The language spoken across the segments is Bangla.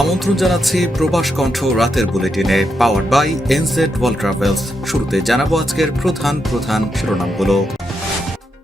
আমন্ত্রণ জানাচ্ছি প্রবাস কণ্ঠ রাতের বুলেটিনে power by NZ world travels শুরুতে জানাব আজকের প্রধান প্রধান শিরোনামগুলো।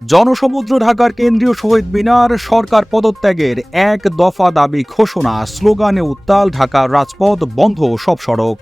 জনসমুদ্র ঢাকার কেন্দ্রীয় শহীদ মিনার সরকার পদত্যাগের এক দফা দাবি ঘোষণা, স্লোগানে উত্তাল ঢাকার রাজপথ বন্ধ সব সড়ক।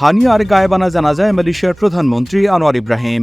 হানিয়ার গায়েবানা জানা যায়, মালয়েশিয়ার প্রধানমন্ত্রী আনোয়ার ইব্রাহিম।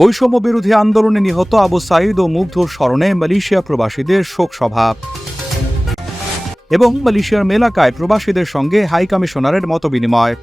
বৈষম্য বিরোধী আন্দোলনে নিহত আবু সাইদ ও মুগ্ধ স্মরণে মালয়েশিয়া প্রবাসীদের শোক সভা এবং মালয়েশিয়ার মেলাকায় প্রবাসীদের সঙ্গে হাই কমিশনারের মত বিনিময়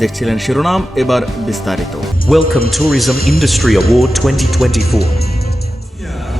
দেখছিলেন শিরোনাম এবার বিস্তারিত। Welcome tourism industry award 2024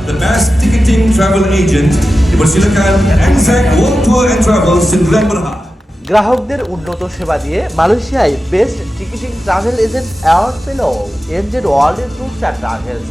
The best ticketing travel agent, Silakan, and Zach, World Tour and Travel, Silakan, গ্রাহকদের উন্নত সেবা দিয়ে মালয়েশিয়ায় best ticketing travel agent award পেল ওয়ার্ল্ড ট্যুরস অ্যান্ড ট্রাভেলস।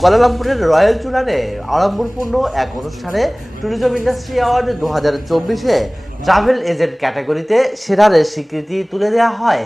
কোয়ালালামপুরের রয়্যাল চুলানে আড়ম্বরপূর্ণ এক অনুষ্ঠানে ট্যুরিজম ইন্ডাস্ট্রি অ্যাওয়ার্ড দু হাজার চব্বিশে ট্রাভেল এজেন্ট ক্যাটাগরিতে সেরারের স্বীকৃতি তুলে দেওয়া হয়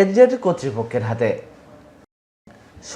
এনজেড কর্তৃপক্ষের হাতে।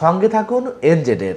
সঙ্গে থাকুন এনজেডের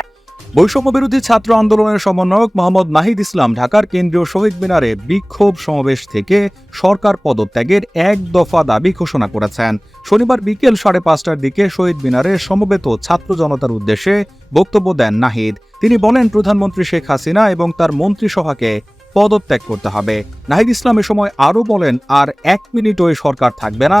বৈষম্য বিরোধী ছাত্র আন্দোলনের সমন্বয়ক মোহাম্মদ নাহিদ ইসলাম ঢাকার কেন্দ্রীয় শহীদ মিনারে বিক্ষোভ সমাবেশ থেকে সরকার পদত্যাগের এক দফা দাবি ঘোষণা করেছেন। শনিবার বিকেল সাড়ে পাঁচটার দিকে শহীদ মিনারে সমবেত ছাত্র জনতার উদ্দেশ্যে বক্তব্য দেন নাহিদ। তিনি বলেন, প্রধানমন্ত্রী শেখ হাসিনা এবং তার মন্ত্রিসভাকে পদত্যাগ করতে হবে। নাহিদ ইসলাম এ সময় আরও বলেন, আর এক মিনিটও এই সরকার থাকবে না।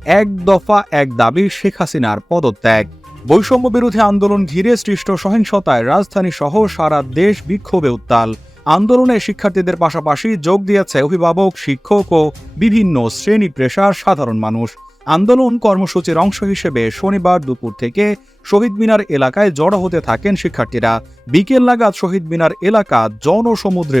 এক দফা এক দাবি শেখ হাসিনার পদত্যাগ। বৈষম্য বিরোধী আন্দোলন ঘিরে সৃষ্ট সহিংসতায় রাজধানী সহ সারা দেশ বিক্ষোভে উত্তাল। আন্দোলনে শিক্ষার্থীদের পাশাপাশি যোগ দিয়েছে অভিভাবক, শিক্ষক ও বিভিন্ন শ্রেণি পেশার সাধারণ মানুষ। আন্দোলন কর্মসূচির অংশ হিসেবে শনিবার দুপুর থেকে শহীদ মিনার এলাকায় জড়ো হতে থাকেন শিক্ষার্থীরা। বিকেল নাগাদ শহীদ মিনার এলাকা জনসমুদ্রে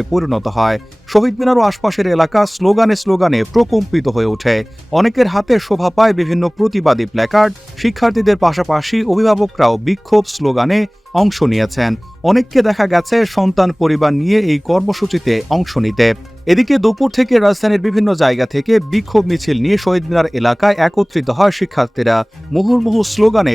পরিণত হয়। শহীদ মিনার ও আশপাশের এলাকা স্লোগানে স্লোগানে প্রকম্পিত হয়ে ওঠে। অনেকের হাতে শোভা পায় বিভিন্ন প্রতিবাদী প্ল্যাকার্ড। শিক্ষার্থীদের পাশাপাশি অভিভাবকরাও বিক্ষোভ স্লোগানে অংশ নিয়েছেন। অনেককে দেখা গেছে সন্তান পরিবার নিয়ে এই কর্মসূচিতে অংশ নিতে। এদিকে দুপুর থেকে রাজধানীর বিভিন্ন জায়গা থেকে বিক্ষোভ মিছিল নিয়ে শহীদ মিনার এলাকায় একত্রিত হয় শিক্ষার্থীরা। মুহুর্মুহু স্লোগানে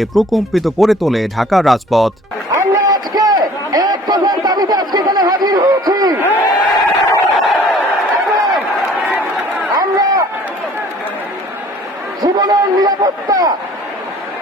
প্রকম্পিত করে তোলে ঢাকার রাজপথ।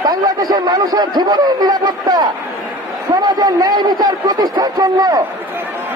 বাংলাদেশের মানুষের জীবনের নিরাপত্তা, সমাজের ন্যায় বিচার প্রতিষ্ঠার জন্য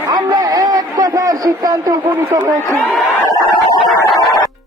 আমরা এক সিদ্ধান্তে উপনীত হয়েছি।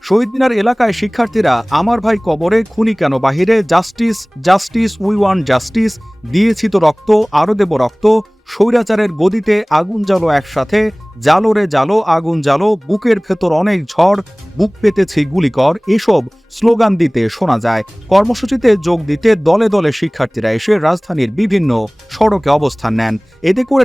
শহীদ মিনার এলাকায় শিক্ষার্থীরা, আমার ভাই কবরে, খুনি কেন বাহিরে? Justice justice, we want justice. দিয়েছি তো রক্ত, আরও দেব রক্ত। স্বৈরাচারের গদিতে আগুন জ্বালো একসাথে। জালো রে জালো, আগুন জ্বালো, বুকের ভেতর অনেক ঝড়, বুক পেতেছি গুলিকর। এসব স্লোগান দিতে শোনা যায়। কর্মসূচিতে যোগ দিতে দলে দলে শিক্ষার্থীরা এসে রাজধানীর বিভিন্ন সড়কে অবস্থান নেন। এতে করে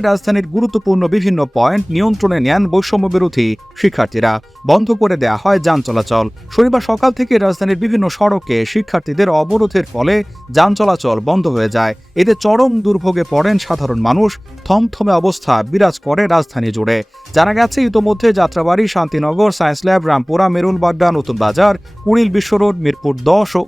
রাজধানীর গুরুত্বপূর্ণ বিভিন্ন পয়েন্ট নিয়ন্ত্রণে নেন বৈষম্য বিরোধী শিক্ষার্থীরা। বন্ধ করে দেয়া হয় যান চলাচল। শনিবার সকাল থেকে রাজধানীর বিভিন্ন সড়কে শিক্ষার্থীদের অবরোধের ফলে যান চলাচল বন্ধ হয়ে যায়। এতে চরম দুর্ভোগে পড়েন সাধারণ মানুষ। থমথমে অবস্থা বিরাজ করে রাজধানী জুড়ে। জানা গেছে, ইতোমধ্যে যাত্রাবাড়ি, শান্তিনগর, সায়েন্স ল্যাব, রামপুরা মেরুলবাড্ডা নতুন বাজার কুড়িল বিশ্ব রোড, মিরপুর দশ ও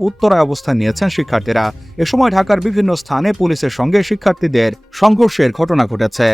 উত্তরায় অবস্থান নিয়েছেন শিক্ষার্থীরা। এ সময় ঢাকার বিভিন্ন স্থানে পুলিশের সঙ্গে শিক্ষার্থীদের সংঘর্ষের ঘটনা ঘটেছে।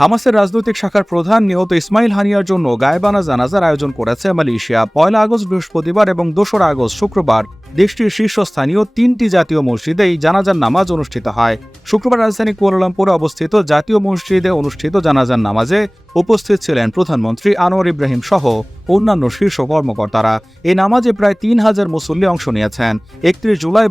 হামাসের রাজনৈতিক শাখার প্রধান নিহত ইসমাইল হানিয়ার জন্য গায়েবানা জানাজার আয়োজন করেছে মালয়েশিয়া। পয়লা আগস্ট বৃহস্পতিবার এবং দোসরা আগস্ট শুক্রবার দেশটির শীর্ষস্থানীয় তিনটি জাতীয় মসজিদে এই জানাজার নামাজ অনুষ্ঠিত হয়। শুক্রবার রাজধানী কুয়ালালামপুরে অবস্থিত জাতীয় মসজিদে অনুষ্ঠিত জানাজার নামাজে উপস্থিত ছিলেন প্রধানমন্ত্রী আনোয়ার ইব্রাহিম সহ অন্যান্য শীর্ষ কর্মকর্তারা। এই নামাজে প্রায় তিন হাজার মুসল্লি অংশ নিয়েছেন। একত্রিশ জুলাই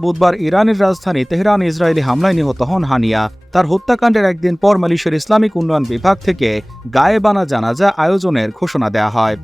বুধবার ইরানের রাজধানী তেহরান ইসরায়েলি হামলায় নিহত হন হানিয়া। তার হত্যাকাণ্ডের একদিন পর মালয়েশিয়ার ইসলামিক উন্নয়ন বিভাগ থেকে গায়েবানা জানাজা আয়োজনের ঘোষণা দেয়া হয়।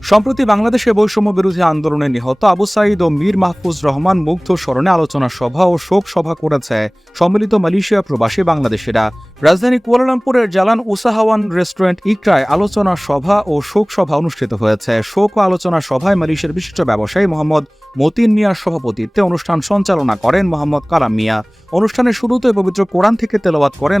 সম্প্রতি বাংলাদেশে বৈষম্য বিরোধী আন্দোলনে নিহত আবু সাইদ ও মীর মাহফুজ রহমান মুগ্ধ স্মরণে আলোচনা সভা ও শোক সভা করেছে সম্মিলিত মালয়েশিয়া প্রবাসী বাংলাদেশিরা। রাজধানী কুয়ালালামপুরের জালান উসাহাওয়ান রেস্টুরেন্ট ইকরায় আলোচনা সভা ও শোক সভা অনুষ্ঠিত হয়েছে। শোক ও আলোচনা সভায় মালয়েশিয়ার বিশিষ্ট ব্যবসায়ী মোহাম্মদ মতিন মিয়ার সভাপতিত্বে অনুষ্ঠান সঞ্চালনা করেন মোহাম্মদ কালাম মিয়া। অনুষ্ঠানের শুরুতে পবিত্র কোরআন থেকে তেলাওয়াত করেন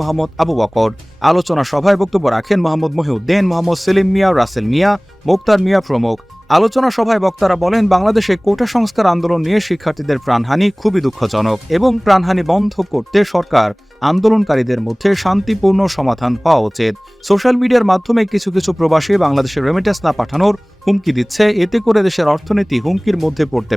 মোহাম্মদ আবু বকর। আলোচনা সভায় বক্তব্য রাখেন মোহাম্মদ মহিউদ্দিন, মোহাম্মদ সেলিম মিয়া, রাসেল মিয়া মুক্তার মিয়া প্রমুখ। আলোচনা সভায় বক্তারা বলেন, বাংলাদেশে কোটা সংস্কার আন্দোলন নিয়ে শিক্ষার্থীদের প্রাণহানি খুবই দুঃখজনক এবং প্রাণহানি বন্ধ করতে সরকার আন্দোলনকারীদের মধ্যে শান্তিপূর্ণ সমাধান হওয়া উচিত। সোশ্যাল মিডিয়ার মাধ্যমে কিছু কিছু প্রবাসী বাংলাদেশের রেমিটেন্স না পাঠানোর হুমকি দিচ্ছে। এতে করে দেশের অর্থনীতি হুমকির মধ্যে পড়তে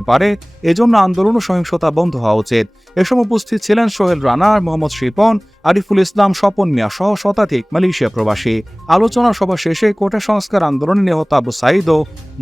পারে। এজন্য আন্দোলন ও সহিংসতা বন্ধ হওয়া উচিত। এসব উপস্থিত ছিলেন সোহেল রানা, মোহাম্মদ শিপন আরিফুল ইসলাম স্বপন মিয়া সহ শতাধিক মালয়েশিয়া প্রবাসী। আলোচনা সভা শেষে কোটা সংস্কার আন্দোলনে নিহত আবু সাইদ ও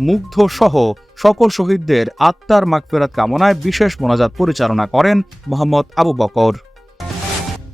মুগ্ধ সহ সকল শহীদদের আত্মার মাগফেরাত কামনায় বিশেষ মোনাজাত পরিচালনা করেন মোহাম্মদ আবু বকর।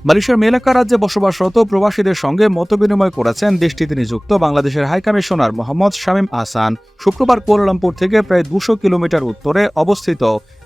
মালয়েশিয়ার মেলাকা রাজ্যে বসবাসরত প্রবাসীদের সঙ্গে মতবিনিময় করেছেন দেশটিতে নিযুক্ত বাংলাদেশের হাইকমিশনার মোহাম্মদ শামীম আহসান। শুক্রবার কুয়ালালামপুর থেকে প্রায় দুশো কিলোমিটার উত্তরে অবস্থিত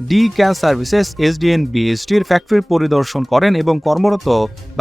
ডি ক্যান সার্ভিসেস এসডিএন বিএসটির ফ্যাক্টরি পরিদর্শন করেন এবং কর্মরত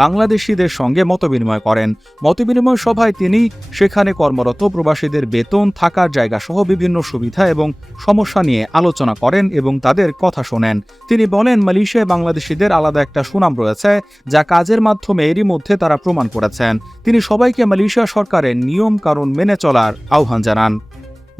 বাংলাদেশিদের সঙ্গে মতবিনিময় করেন। মতবিনিময় সভায় তিনি সেখানে কর্মরত প্রবাসীদের বেতন, থাকার জায়গা সহ বিভিন্ন সুবিধা এবং সমস্যা নিয়ে আলোচনা করেন এবং তাদের কথা শোনেন। তিনি বলেন, মালয়েশিয়ায় বাংলাদেশিদের আলাদা একটা সুনাম রয়েছে, যা কাজের মাধ্যমে এরই মধ্যে তারা প্রমাণ করেছেন। তিনি সবাইকে মালয়েশিয়া সরকারের নিয়ম কারণ মেনে চলার আহ্বান জানান।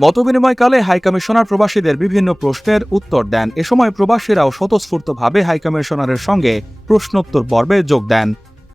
মতবিনিময়কালে হাইকমিশনার প্রবাসীদের বিভিন্ন প্রশ্নের উত্তর দেন। এ সময় প্রবাসীরাও স্বতঃস্ফূর্তভাবে হাইকমিশনারের সঙ্গে প্রশ্নোত্তর পর্বে যোগ দেন।